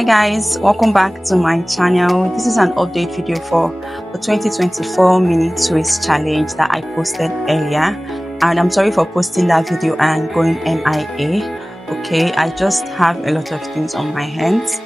hey guys welcome back to my channel. This is an update video for the 2024 mini twist challenge that i posted earlier. And i'm sorry for posting that video and going mia okay? I just have a lot of things on my hands.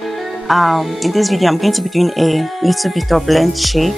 Um in this video i'm going to be doing a little bit of blend shake.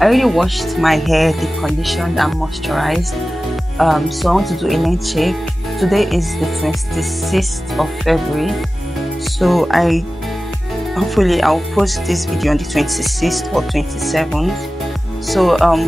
I already washed my hair deep conditioned and moisturized. Um so i want to do a length check. Today is the 26th of february. So i hopefully i'll post this video on the 26th or 27th so um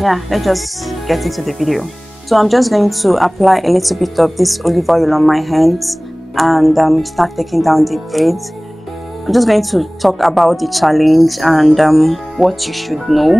yeah let's just get into the video. So i'm just going to apply a little bit of this olive oil on my hands and um, start taking down the braids i'm just going to talk about the challenge and um, what you should know.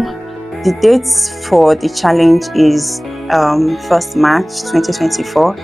The dates for the challenge is um, 1st march 2024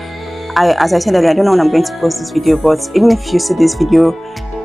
I, as I said earlier, I don't know when I'm going to post this video, but even if you see this video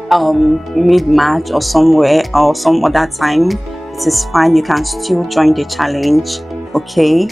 um, mid-March or somewhere or some other time, it is fine. You can still join the challenge, okay?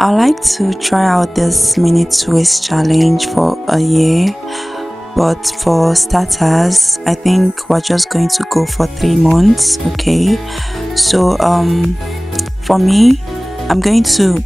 I like to try out this mini twist challenge for a year, but for starters, I think we're just going to go for three months, okay? So, um, for me, I'm going to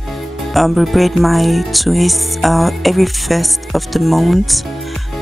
um, rebraid my twists uh, every first of the month.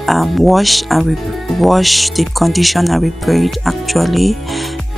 Um, wash and wash deep condition and rebraid actually.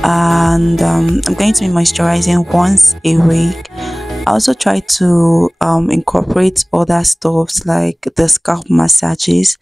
And um, I'm going to be moisturizing once a week. I also try to um, incorporate other stuffs like the scalp massages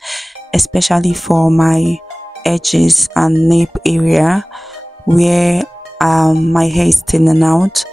especially for my edges and nape area where um, my hair is thinning out.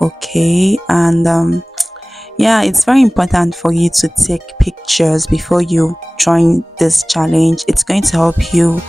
Okay and um, yeah it's very important for you to take pictures before you join this challenge. It's going to help you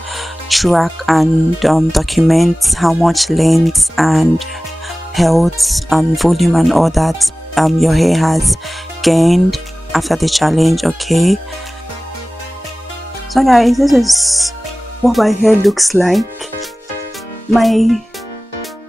track and um, document how much length and health and volume and all that um, your hair has gained after the challenge okay? So guys this is what my hair looks like. My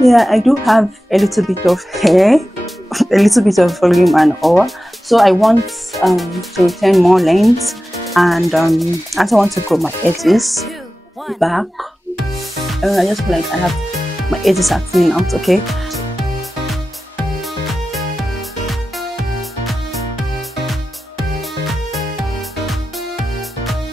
yeah i do have a little bit of hair a little bit of volume and all. So i want um, to retain more length and um, i also want to grow my edges back. And i just feel like i have my edges are thinning out okay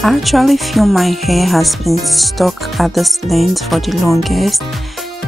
I actually feel my hair has been stuck at this length for the longest.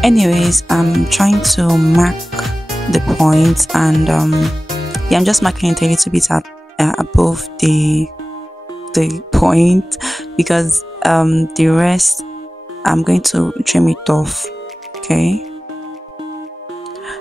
Anyways, I'm trying to mark the and um, yeah, I'm just marking it a little bit uh, above the the point because um, the rest I'm going to trim it off. Okay.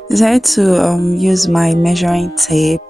Decided to um, use my measuring tape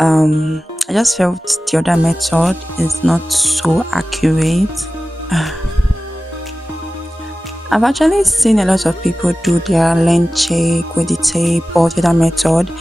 um, I just felt the other method is not so accurate. I've actually seen a lot of people do their length check with the tape or the other method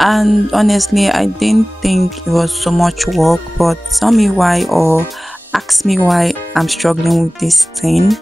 and honestly I didn't think it was so much work but tell me why or ask me why I'm struggling with this thing.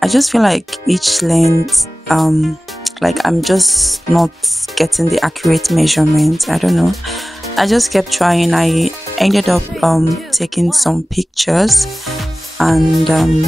I just feel like each length um like I'm just not getting the accurate measurement. I don't know. I just kept trying. I ended up um, taking some pictures, and um,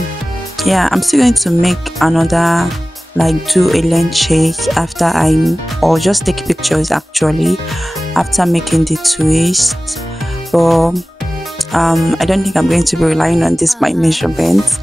yeah, I'm still going to make another like do a length check after I or just take pictures actually after making the twist. But um, I don't think I'm going to be relying on this by measurements.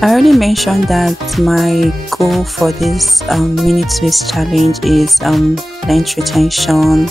I already mentioned that my goal for this um, mini twist challenge is um, length retention,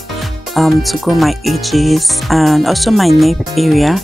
um, to grow my edges and also my nape area.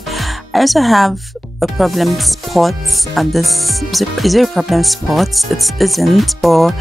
I also have a problem spot at this. Is it a problem spot? It isn't, but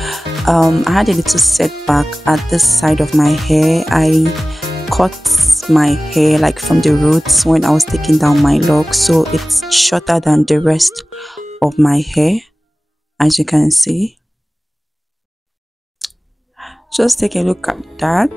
um, I had a little setback at this side of my hair. I cut my hair like from the roots when I was taking down my locks, so it's shorter than the rest of my hair as you can see. Just take a look at that.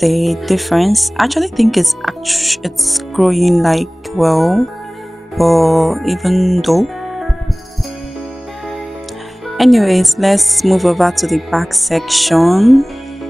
The difference I actually think it's it's growing like well but even though. Anyways let's move over to the back section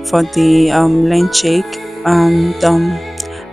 for the um length check and um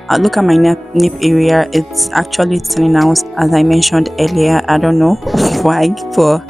uh, look at my nip, nip area. It's actually turning out as i mentioned earlier i don't know why but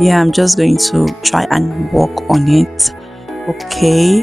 yeah i'm just going to try and work on it. Okay.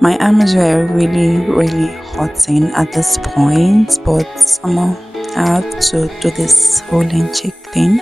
My arms were really really hurting at this point but somehow i have to do this whole length check thing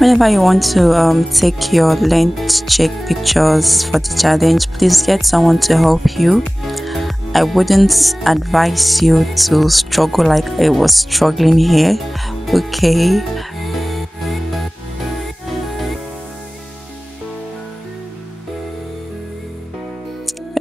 whenever you want to um, take your length check pictures for the challenge please get someone to help you. I wouldn't advise you to struggle like i was struggling here. Okay.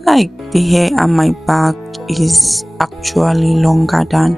Like the hair on my back is actually longer than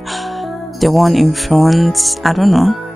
the one in front i don't know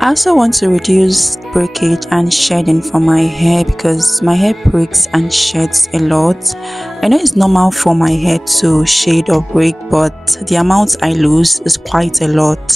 I also want to reduce breakage and shedding for my hair because my hair breaks and sheds a lot. I know it's normal for my hair to shade or break but the amount I lose is quite a lot.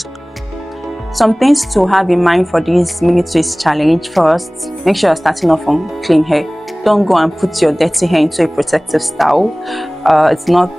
Some things to have in mind for this mini twist challenge. First, make sure you're starting off on clean hair. Don't go and put your dirty hair into a protective style. Uh, it's not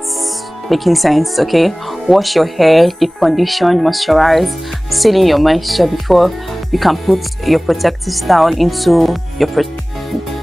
making sense okay? Wash your hair deep condition moisturize seal in your moisture before you can put your protective style into your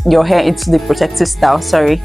your hair into the protective style sorry.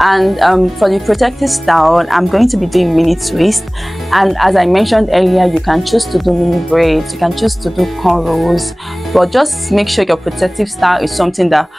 And um, for the protective style i'm going to be doing mini twist. And as i mentioned earlier you can choose to do mini braids you can choose to do cornrows but just make sure your protective style is something that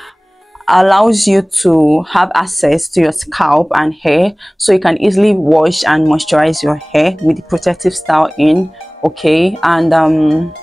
allows you to have access to your scalp and hair so you can easily wash and moisturize your hair with the protective style in okay? And um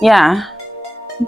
yeah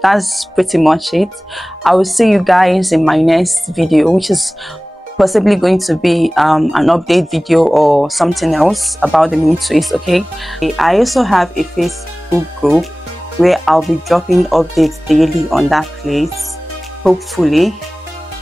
that's pretty much it. I will see you guys in my next video which is possibly going to be um, an update video or something else about the mini twist okay? I also have a facebook group where i'll be dropping updates daily on that place hopefully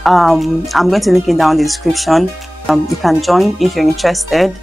um, I'm going to link it down in the description. Um, you can join if you're interested